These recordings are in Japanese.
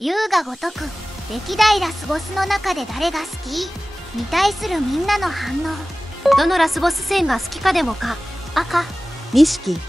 優がごとく歴代ラスボスの中で誰が好き？に対するみんなの反応。どのラスボス戦が好きかでもか。赤。錦。ユージ。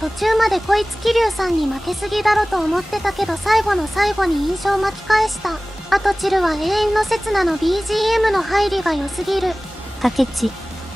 途中までこいつ桐生さんに負けすぎだろと思ってたけど最後の最後に印象巻き返した。あとチルは永遠の刹那の BGM の入りが良すぎる。竹地。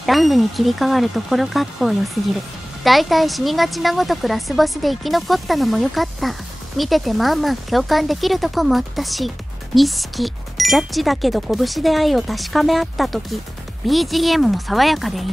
乱舞に切り替わるところかっこよすぎる。大体死にがちなごとくラスボスで生き残ったのも良かった見ててまあまあ共感できるとこもあったし錦ジャッジだけど拳で愛を確かめ合った時 BGM も爽やかでいい。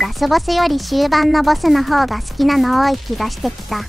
ラスボスより終盤のボスの方が好きなの多い気がしてきた。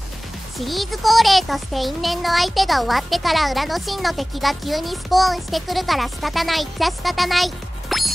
シリーズ恒例として因縁の相手が終わってから裏の真の敵が急にスポーンしてくるから仕方ないっちゃ仕方ない。好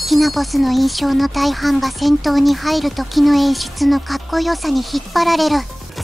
きなボスの印象の大半が戦闘に入る時の演出のかっこよさに引っ張られる。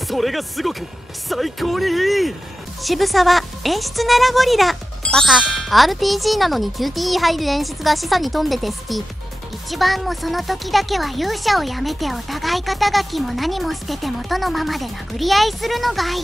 それがすごく最高にいい渋沢演出ならゴリラ。バカ RPG なのに QTE 入る演出が示唆に富んでて好き。一番もその時だけは勇者をやめてお互い肩書きも何も捨てて元のままで殴り合いするのがいい。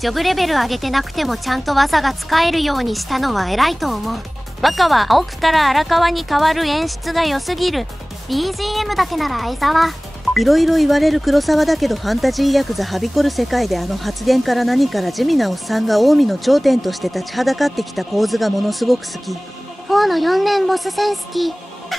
ジョブレベル上げてなくてもちゃんと技が使えるようにしたのは偉いと思う。バカは青くから荒川に変わる演出が良すぎる。BGM だけなら相沢いろいろ言われる黒沢だけどファンタジーヤクザはびこる世界であの発言から何から地味なおっさんが近江の頂点として立ちはだかってきた構図がものすごく好き4の4連ボス戦好き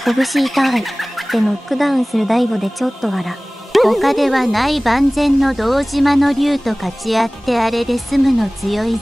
拳痛いでノックダウンする大悟でちょっと笑他ではない万全の堂島の竜と勝ち合ってあれで済むの強いぞ。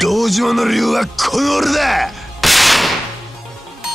堂島の竜はこの俺だ。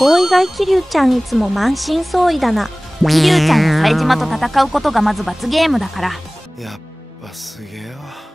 ボーイガイ桐生ちゃんいつも満身創痍だな桐生ちゃんが冴島と戦うことがまず罰ゲームだから。やっぱすげえわ。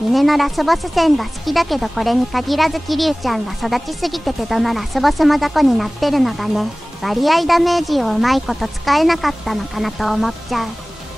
峰のラスボス戦が好きだけどこれに限らず桐生ちゃんが育ちすぎててどのラスボスも雑魚になってるのがね割合ダメージをうまいこと使えなかったのかなと思っちゃう。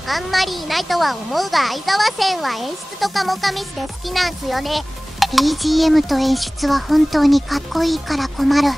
あんまりいないとは思うが相沢戦は演出とかも加味して好きなんすよね。BGM と演出は本当にかっこいいから困る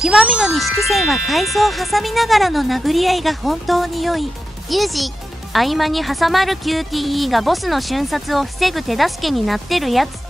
極みの錦戦は階層を挟みながらの殴り合いが本当に良い。ユージ。合間に挟まる QTE がボスの瞬殺を防ぐ手助けになってるやつ。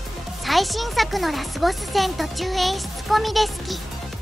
最新作のラスボス戦途中演出込みで好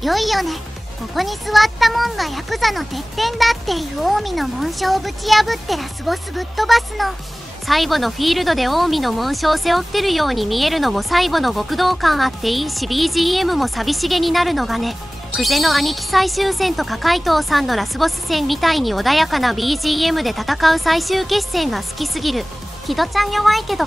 き。良いよね。ここに座ったもんがヤクザのてっぺんだっていう近江の紋章をぶち破ってラスボスぶっ飛ばすの。最後のフィールドで近江の紋章を背負ってるように見えるのも最後の極道感あっていいし BGM も寂しげになるのがね久世の兄貴最終戦とか海藤さんのラスボス戦みたいに穏やかな BGM で戦う最終決戦が好きすぎる。木戸ちゃん弱いけど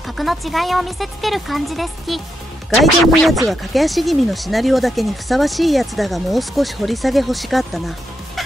格の違いを見せつける感じで好き。外伝のやつは駆け足気味のシナリオだけにふさわしいやつだがもう少し掘り下げ欲しかったな。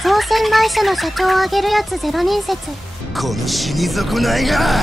造船会社の社長を挙げるやつゼロ人説。この死に損ないが。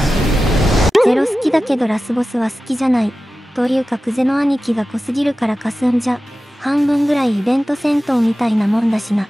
ゼロ好きだけどラスボスは好きじゃない。というかクゼの兄貴が濃すぎるからかすんじゃ半分ぐらいイベント戦闘みたいなもんだしな。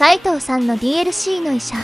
海藤さんの DLC の医者。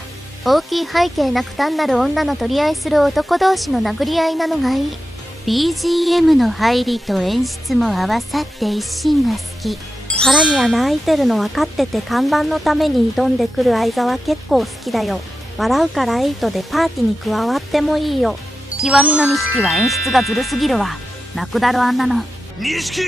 大きい背景なく単なる女の取り合いする男同士の殴り合いなのがいい。BGM の入りと演出も合わさって一心が好き。腹に穴開いてるの分かってて看板のために挑んでくる相沢結構好きだよ。笑うからエイトでパーティーに加わってもいいよ。極みの錦は演出がずるすぎるわ。泣くだろあんなの。錦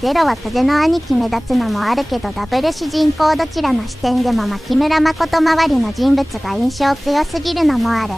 ゼロは風の兄貴目立つのもあるけどダブル主人公どちらの視点でも牧村誠周りの人物が印象強すぎるのもある。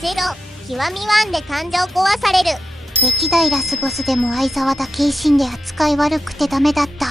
ゼロ極み1で感情壊される。歴代ラスボスでも相沢だけ維新で扱い悪くてダメだった。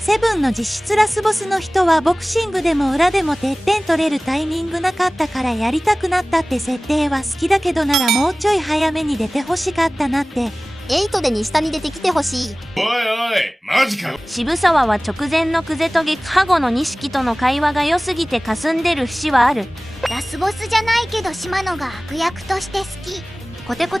セブンの実質ラスボスの人はボクシングでも裏でもてっぺん取れるタイミングなかったからやりたくなったって設定は好きだけどならもうちょい早めに出てほしかったなって8で西谷出てきてほしい。おいおいマジか。渋沢は直前のクゼと撃破後の錦との会話が良すぎて霞んでる節はある。ラスボスじゃないけど島野が悪役として好き。コテコ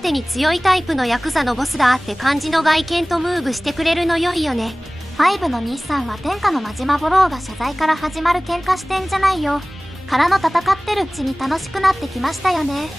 テに強いタイプのヤクザのボスだって感じの外見とムーブしてくれるの良いよね。5の日産は天下の真島五郎が謝罪から始まる喧嘩してんじゃないよ。からの戦ってるうちに楽しくなってきましたよね。っ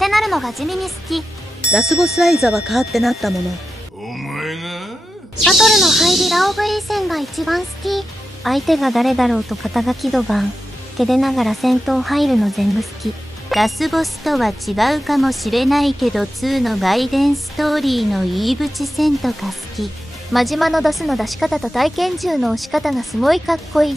てなるのが地味に好きラスボス相沢かってなったものお前が？バトルの入りラオブイ戦が一番好き相手が誰だろうと肩書きドバン手でながら戦闘入るの全部好きラスボスとは違うかもしれないけど2の外伝ストーリーのイーブチ戦とか好き。真島のドスの出し方と体験銃の押し方がすごいかっこいい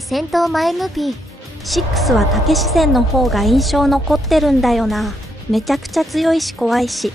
戦闘前 MP。6は竹視線の方が印象残ってるんだよな。めちゃくちゃ強いし怖いし。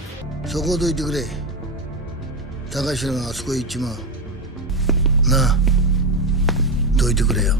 そこをどいてくれ。高城があそこへ行っちまう。なあどいてくれよ。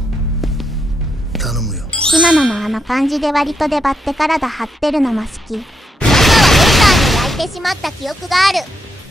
頼むよ。今ののあの感じで割と出張って体張ってるのも好き。レーザーに焼いてしまった記憶がある。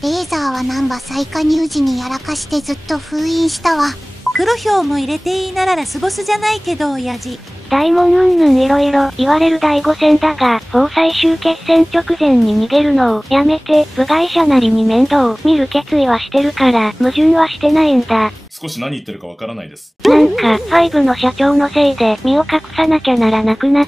レーザーはナンバ最下入時にやらかしてずっと封印したわ。黒票も入れていいならラスボスじゃないけど親父大門うんぬんいろいろ言われる第5戦だが、法最終決戦直前に逃げるのをやめて、部外者なりに面倒を見る決意はしてるから、矛盾はしてないんだ。少し何言ってるかわからないです。なんか、5の社長のせいで身を隠さなきゃならなくなっ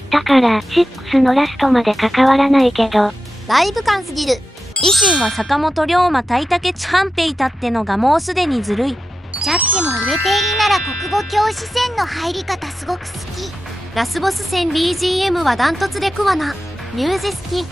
たから、6のラストまで関わらないけど。ライブ感すぎる。維新は坂本龍馬大竹地半平いたってのがもうすでにずるい。ジャッジも入れていいなら国母教師戦の入り方すごく好きラスボス戦 BGM はダントツで食わな。リュウジ好き。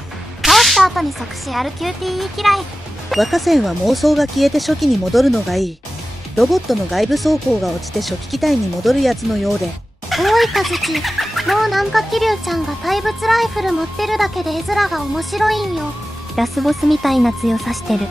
倒した後に即死 RQTE 嫌い。若線は妄想が消えて初期に戻るのがいい。ロボットの外部走行が落ちて初期機体に戻るやつのようで。おいカズチ、もうなんか桐生ちゃんが怪物ライフル持ってるだけで絵面が面白いんよ。ラスボスみたいな強さしてる。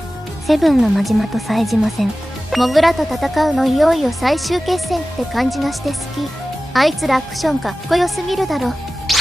セブンの真島と冴島戦。モグラと戦うのいよいよ最終決戦って感じがして好き。あいつらアクションかっこよすぎるだろ。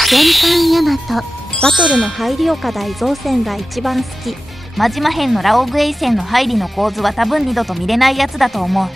全般ヤマト。バトルの入り岡大造船が一番好き。真島編のラオグエイ戦の入りの構図は多分二度と見れないやつだと思う。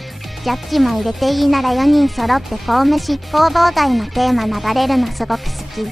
ジャッジも入れていいなら4人揃って公務執行妨害のテーマ流れるのすごく好き。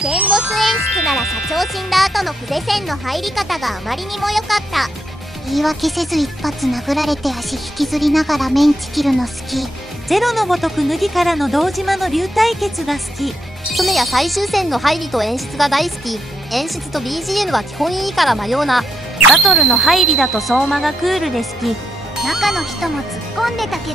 戦ボス演出なら社長死んだ後の久世戦の入り方があまりにも良かった。言い訳せず一発殴られて足引きずりながらメンチ切るの好き。ゼロのごとく脱ぎからの堂島の流対決が好き。常や最終戦の入りと演出が大好き。演出と BGM は基本いいから迷うな。バトルの入りだと相馬がクールで好き。中の人も突っ込んでたけ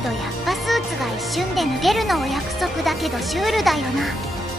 どやっぱスーツが一瞬で脱げるのお約束だけどシュールだよな。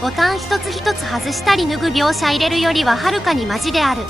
ボタン一つ一つ外したり脱ぐ描写入れるよりははるかにマジである。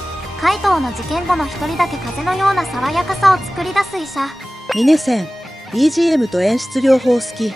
カイトウの事件簿の一人だけ風のような爽やかさを作り出す医者。ミネセン、BGM と演出両方好き。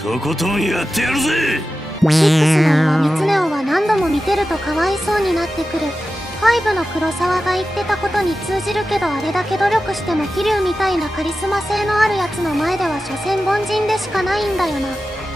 とことんやってやるぜシックスの馬光音は何度も見てるとかわいそうになってくる。ファイブの黒沢が言ってたことに通じるけどあれだけ努力しても桐生みたいなカリスマ性のあるやつの前では所詮凡人でしかないんだよな。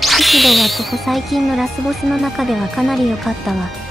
キシドはここ最近のラスボスの中ではかなり良かったわ。